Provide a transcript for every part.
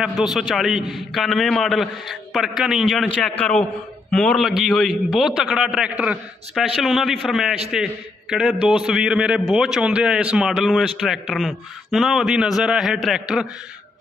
MF 240 91 model Perkins engine check ਕਰੋ, ਮੋਹਰ ਲੱਗੀ ਹੋਈ, ਬਹੁਤ ਤਕੜਾ ਟਰੈਕਟਰ ਸਪੈਸ਼ਲ ਉਹਨਾਂ ਦੀ ਫਰਮਾਇਸ਼ ਤੇ, ਕਿਹੜੇ ਦੋਸਤ ਵੀਰ ਮੇਰੇ ਬਹੁਤ ਚਾਹੁੰਦੇ ਆ ਇਸ ਮਾਡਲ ਨੂੰ, ਇਸ ਟਰੈਕਟਰ ਨੂੰ। ਉਹਨਾਂ ਦੀ ਨਜ਼ਰ ਆ ਇਹ ਟਰੈਕਟਰ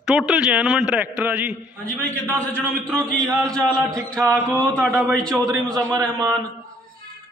ਟੋਟਲ ਜੈਨੂਇਨ ਟਰੈਕਟਰ ਆ ਜੀ। ਹਾਂਜੀ ਬਾਈ, ਕਿੱਦਾਂ ਸੱਜਣੋ ਮਿੱਤਰੋ, ਕੀ ਹਾਲ ਚਾਲ ਆ? ਠੀਕ ਠਾਕ ਹੋ? ਤੁਹਾਡਾ ਬਾਈ ਚੌਧਰੀ ਮੁਜ਼ੰਮਰ ਰਹਿਮਾਨ।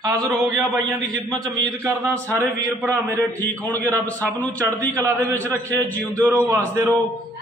ਹਾਜ਼ਰ ਹੋ ਗਿਆ ਬਾਈਆਂ ਦੀ ਖਿਦਮਤ 'ਚ ਉਮੀਦ ਕਰਦਾ ਸਾਰੇ ਵੀਰ ਭਰਾ ਮੇਰੇ ਠੀਕ ਹੋਣਗੇ। ਰੱਬ ਸਭ ਨੂੰ ਚੜ੍ਹਦੀ ਕਲਾ ਦੇ ਵਿੱਚ ਰੱਖੇ, ਜਿਉਂਦੇ ਰਹੋ, ਵਸਦੇ ਰਹੋ।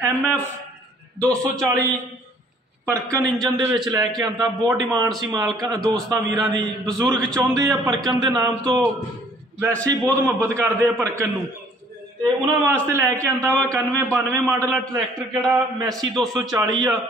ਐਮਐਫ 240 ਪਰਕਨ ਇੰਜਨ ਦੇ ਵਿੱਚ ਲੈ ਕੇ ਆਂਦਾ। ਬਹੁਤ ਡਿਮਾਂਡ ਸੀ ਮਾਲਕਾਂ ਦੋਸਤਾਂ, ਵੀਰਾਂ ਦੀ। ਬਜ਼ੁਰਗ ਚਾਹੁੰਦੇ ਆ ਪਰਕਨ ਦੇ ਨਾਮ ਤੋਂ। ਵੈਸੇ ਹੀ ਬਹੁਤ ਮੁਹੱਬਤ ਕਰਦੇ ਆ ਪਰਕਨ ਨੂੰ। ਤੇ ਉਹਨਾਂ ਵਾਸਤੇ ਲੈ ਕੇ ਆਂਦਾ ਵਾ 91 92 ਮਾਡਲ ਆ। ਟਰੈਕਟਰ ਕਿਹੜਾ? ਮੈਸੀ 240 ਆ।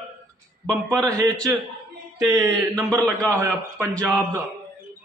ਬੰਪਰ ਹਿੱਚ ਤੇ ਨੰਬਰ ਲੱਗਾ ਹੋਇਆ ਪੰਜਾਬ ਦਾ।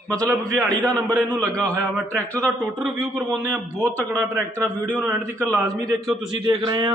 ਮਤਲਬ ਵਿਹਾੜੀ ਦਾ ਨੰਬਰ ਇਹਨੂੰ ਲੱਗਾ ਹੋਇਆ ਵਾ। ਟਰੈਕਟਰ ਦਾ ਟੋਟਲ ਰਿਵਿਊ ਕਰਵਾਉਂਦੇ ਆ ਬਹੁਤ ਤਕੜਾ ਟਰੈਕਟਰ ਆ। ਵੀਡੀਓ ਨੂੰ ਐਂਡ ਤੱਕ ਲਾਜ਼ਮੀ ਦੇਖਿਓ। ਤੁਸੀਂ ਦੇਖ ਰਹੇ ਆ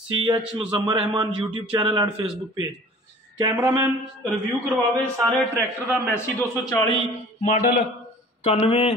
CH Muzammar Rehman YouTube channel and Facebook page cameraman review ਕਰਵਾਵੇ। ਸਾਰੇ ਟਰੈਕਟਰ ਦਾ ਮੈਸੀ 240 ਮਾਡਲ 91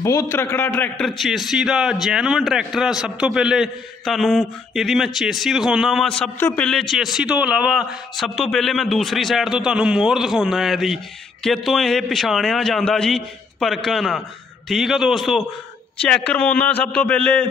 ਬਹੁਤ ਤਕੜਾ ਟਰੈਕਟਰ, ਚੇਸੀ ਦਾ ਜੈਨੂਇਨ ਟਰੈਕਟਰ ਆ। ਸਭ ਤੋਂ ਪਹਿਲੇ ਤੁਹਾਨੂੰ ਇਹਦੀ ਮੈਂ ਚੇਸੀ ਦਿਖਾਉਣਾ ਵਾਂ। ਸਭ ਤੋਂ ਪਹਿਲੇ ਚੇਸੀ ਤੋਂ ਇਲਾਵਾ ਸਭ ਤੋਂ ਪਹਿਲੇ ਮੈਂ ਦੂਸਰੀ ਸਾਈਡ ਤੋਂ ਤੁਹਾਨੂੰ ਮੋਹਰ ਦਿਖਾਉਣਾ ਹੈ ਇਹਦੀ। ਕਿਤੋਂ ਇਹ ਪਛਾਣਿਆ ਜਾਂਦਾ ਜੀ? ਪਰਕਨ ਆ। ਠੀਕ ਆ ਦੋਸਤੋ? ਚੈੱਕ ਕਰਵਾਉਣਾ ਸਭ ਤੋਂ ਪਹਿਲੇ।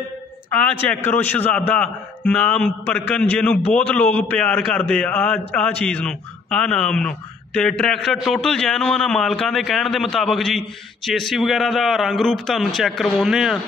ਆ ਚੈੱਕ ਕਰੋ ਸ਼ਹਜ਼ਾਦਾ, ਨਾਮ ਪਰਕਨ, ਜਿਹਨੂੰ ਬਹੁਤ ਲੋਕ ਪਿਆਰ ਕਰਦੇ ਆ ਆ ਚੀਜ਼ ਨੂੰ, ਆ ਨਾਮ ਨੂੰ। ਤੇ ਟਰੈਕਟਰ ਟੋਟਲ ਜੈਨੂਅਨ ਆ ਮਾਲਕਾਂ ਦੇ ਕਹਿਣ ਦੇ ਮੁਤਾਬਕ ਜੀ, ਚੇਸੀ ਵਗੈਰਾ ਦਾ ਰੰਗ ਰੂਪ ਤੁਹਾਨੂੰ ਚੈੱਕ ਕਰਵਾਉਨੇ ਆ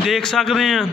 ਦੇਖ ਸਕਦੇ ਆ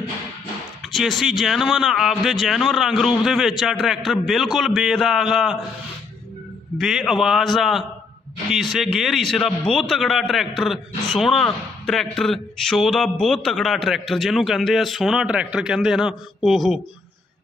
ਚੇਸੀ ਜੈਨੂਅਨ ਆ ਆਪਦੇ ਜੈਨੂਅਨ ਰੰਗ ਰੂਪ ਦੇ ਵਿੱਚ ਆ ਟਰੈਕਟਰ ਬਿਲਕੁਲ ਬੇਦਾਗ ਆ ਬੇ ਆਵਾਜ਼ ਆ, ਹਿੱਸੇ ਗੇਅਰ, ਹਿੱਸੇ ਦਾ ਬਹੁਤ ਤਕੜਾ ਟਰੈਕਟਰ ਸੋਹਣਾ ਟਰੈਕਟਰ ਸ਼ੋ ਦਾ ਬਹੁਤ ਤਕੜਾ ਟਰੈਕਟਰ ਜਿਹਨੂੰ ਕਹਿੰਦੇ ਆ ਸੋਹਣਾ ਟਰੈਕਟਰ ਕਹਿੰਦੇ ਆ ਨਾ, ਉਹ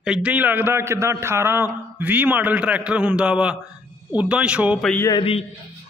ਇਦਾਂ ਹੀ ਲੱਗਦਾ ਕਿਦਾਂ 18 20 ਮਾਡਲ ਟਰੈਕਟਰ ਹੁੰਦਾ ਵਾ, ਉਦਾਂ ਹੀ ਸ਼ੋ ਪਈ ਹੈ ਇਹਦੀ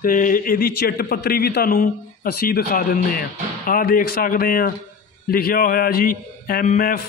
ਤੇ ਇਹਦੀ ਚਿੱਟ ਪੱਤਰੀ ਵੀ ਤੁਹਾਨੂੰ ਅਸੀਂ ਦਿਖਾ ਦਿੰਦੇ ਆ। ਆਹ ਦੇਖ ਸਕਦੇ ਆ, ਲਿਖਿਆ ਹੋਇਆ ਜੀ MF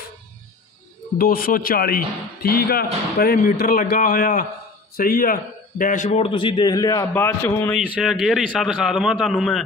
240 ਠੀਕ ਆ, ਪਰ ਇਹ ਮੀਟਰ ਲੱਗਾ ਹੋਇਆ, ਸਹੀ ਆ ਡੈਸ਼ਬੋਰਡ ਤੁਸੀਂ ਦੇਖ ਲਿਆ, ਬਾਅਦ ਚ ਹੁਣ ਇਸੇ ਗੇਅਰ ਹਿੱਸਾ ਦਿਖਾ ਦਵਾਂ ਤੁਹਾਨੂੰ ਮੈਂ,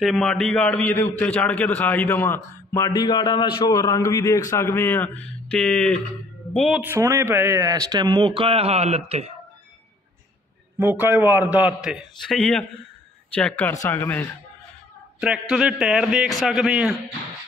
ਤੇ ਮਾਡੀ ਗਾਰਡ ਵੀ ਇਹਦੇ ਉੱਤੇ ਚੜ ਕੇ ਦਿਖਾ ਹੀ ਦਵਾਂ। ਮਾਡੀ ਗਾਰਡਾਂ ਦਾ ਸ਼ੋ ਰੰਗ ਵੀ ਦੇਖ ਸਕਦੇ ਆ, ਤੇ ਬਹੁਤ ਸੋਹਣੇ ਪਏ ਆ ਇਸ ਟਾਈਮ ਮੌਕਾ ਹੈ ਹਾਲਤ ਤੇ। ਮੌਕਾ ਹੈ ਵਾਰਦਾਤ ਤੇ। ਸਹੀ ਆ ਚੈੱਕ ਕਰ ਸਕਦੇ ਆ। ਟਰੈਕਟਰ ਦੇ ਟਾਇਰ ਦੇਖ ਸਕਦੇ ਆ।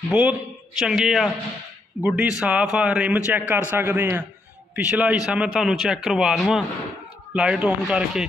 ਬਹੁਤ ਚੰਗੇ ਆ। ਗੁੱਡੀ ਸਾਫ਼ ਆ ਰਿਮ ਚੈੱਕ ਕਰ ਸਕਦੇ ਆ। ਪਿਛਲਾ ਹਿੱਸਾ ਮੈਂ ਤੁਹਾਨੂੰ ਚੈੱਕ ਕਰਵਾ ਦਵਾਂ। ਲਾਈਟ ਔਨ ਕਰਕੇ।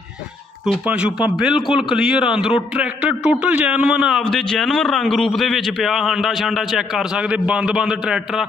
ਟੂਪਾਂ ਸ਼ੂਪਾਂ ਬਿਲਕੁਲ ਕਲੀਅਰ ਅੰਦਰੋਂ ਟਰੈਕਟਰ ਟੋਟਲ ਜੈਨੂਅਨ ਆਪਦੇ ਜੈਨੂਅਨ ਰੰਗ ਰੂਪ ਦੇ ਵਿੱਚ ਪਿਆ। ਹਾਂਡਾ ਛਾਂਡਾ ਚੈੱਕ ਕਰ ਸਕਦੇ। ਬੰਦ ਬੰਦ ਟਰੈਕਟਰ ਆ।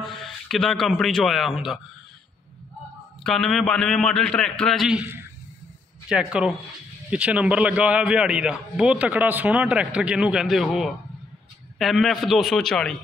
ਕਿਦਾਂ ਕੰਪਨੀ ਚੋਂ ਆਇਆ ਹੁੰਦਾ। 91 92 ਮਾਡਲ ਟਰੈਕਟਰ ਹੈ ਜੀ। ਚੈੱਕ ਕਰੋ, ਪਿੱਛੇ ਨੰਬਰ ਲੱਗਾ ਹੋਇਆ ਵਿਹਾੜੀ ਦਾ। ਬਹੁਤ ਤਕੜਾ, ਸੋਹਣਾ ਟਰੈਕਟਰ ਕਿਹਨੂੰ ਕਹਿੰਦੇ ਉਹ ਆ। MF 240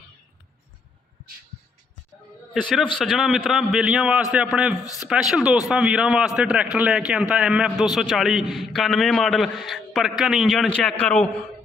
ਇਹ ਸਿਰਫ ਸੱਜਣਾ ਮਿੱਤਰਾਂ, ਬੇਲੀਆਂ ਵਾਸਤੇ, ਆਪਣੇ ਸਪੈਸ਼ਲ ਦੋਸਤਾਂ, ਵੀਰਾਂ ਵਾਸਤੇ ਟਰੈਕਟਰ ਲੈ ਕੇ ਆਂਦਾ MF 240 91 model. Perkins engine check ਕਰੋ,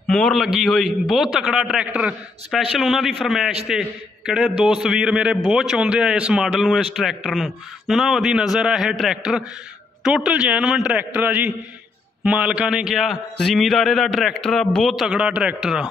ਮੋਹਰ ਲੱਗੀ ਹੋਈ। ਬਹੁਤ ਤਕੜਾ ਟਰੈਕਟਰ ਸਪੈਸ਼ਲ ਉਹਨਾਂ ਦੀ ਫਰਮਾਇਸ਼ ਤੇ। ਕਿਹੜੇ ਦੋਸਤ ਵੀਰ ਮੇਰੇ ਬਹੁਤ ਚਾਹੁੰਦੇ ਆ ਇਸ ਮਾਡਲ ਨੂੰ, ਇਸ ਟਰੈਕਟਰ ਨੂੰ। ਉਹਨਾਂ ਦੀ ਨਜ਼ਰ ਆ ਇਹ ਟਰੈਕਟਰ। ਟੋਟਲ ਜੈਨੂਇਨ ਟਰੈਕਟਰ ਆ ਜੀ। ਮਾਲਕਾਂ ਨੇ ਕਿਹਾ, ਜ਼ਿਮੀਦਾਰੇ ਦਾ ਟਰੈਕਟਰ ਆ, ਬਹੁਤ ਤਕੜਾ ਟਰੈਕਟਰ ਆ।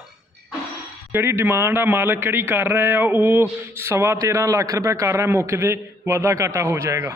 ਕਿਹੜੀ ਡਿਮਾਂਡ ਆ, ਮਾਲਕ ਕਿਹੜੀ ਕਰ ਰਿਹਾ ਆ, ਉਹ ਸਵਾ 13 ਲੱਖ ਰੁਪਏ ਕਰ ਰਿਹਾ, ਮੌਕੇ ਤੇ ਵਾਧਾ ਘਾਟਾ ਹੋ ਜਾਏਗਾ।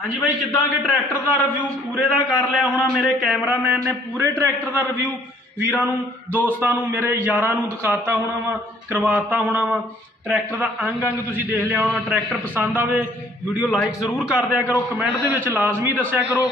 ਹਾਂਜੀ ਬਾਈ ਕਿੱਦਾਂ ਕਿ ਟਰੈਕਟਰ ਦਾ ਰਿਵਿਊ ਪੂਰੇ ਦਾ ਕਰ ਲਿਆ ਹੋਣਾ, ਮੇਰੇ ਕੈਮਰਾਮੈਨ ਨੇ ਪੂਰੇ ਟਰੈਕਟਰ ਦਾ ਰਿਵਿਊ ਵੀਰਾਂ ਨੂੰ, ਦੋਸਤਾਂ ਨੂੰ, ਮੇਰੇ ਯਾਰਾਂ ਨੂੰ ਦਿਖਾਤਾ ਹੋਣਾ ਵਾ, ਕਰਵਾਤਾ ਹੋਣਾ ਵਾ। ਟਰੈਕਟਰ ਦਾ ਅੰਗ ਅੰਗ ਤੁਸੀਂ ਦੇਖ ਲਿਆ ਹੋਣਾ, ਟਰੈਕਟਰ ਪਸੰਦ ਆਵੇ, ਵੀਡੀਓ ਲਾਈਕ ਜ਼ਰੂਰ ਕਰ ਦਿਆ ਕਰੋ ਕਮੈਂਟ ਦੇ ਵਿੱਚ ਲਾਜ਼ਮੀ ਦੱਸਿਆ ਕਰੋ,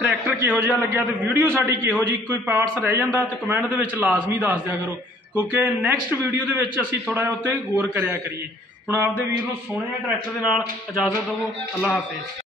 ਟਰੈਕਟਰ ਕਿਹੋ ਜਿਹਾ ਲੱਗਿਆ ਤੇ ਵੀਡੀਓ ਸਾਡੀ ਕਿਹੋ ਜੀ, ਕੋਈ ਪਾਰਟਸ ਰਹਿ ਜਾਂਦਾ ਤੇ ਕਮੈਂਟ ਦੇ ਵਿੱਚ ਲਾਜ਼ਮੀ ਦੱਸ ਦਿਆ ਕਰੋ। ਕਿਉਂਕਿ ਨੈਕਸਟ ਵੀਡੀਓ ਦੇ ਵਿੱਚ ਅਸੀਂ ਥੋੜਾ ਜਿਹਾ ਉੱਤੇ ਗੌਰ ਕਰਿਆ ਕਰੀਏ। ਹੁਣ ਆਪਦੇ ਵੀਰ ਨੂੰ ਸੋਹਣੇ ਟਰੈਕਟਰ ਦੇ ਨਾਲ ਇਜਾਜ਼ਤ ਦਿਵੋ। ਅੱਲਾ ਹਾਫਿਜ਼।